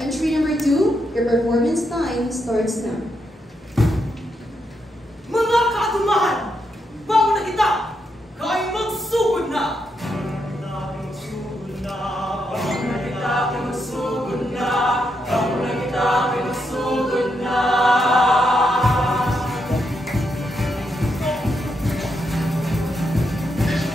Entry number two, your performance time starts now.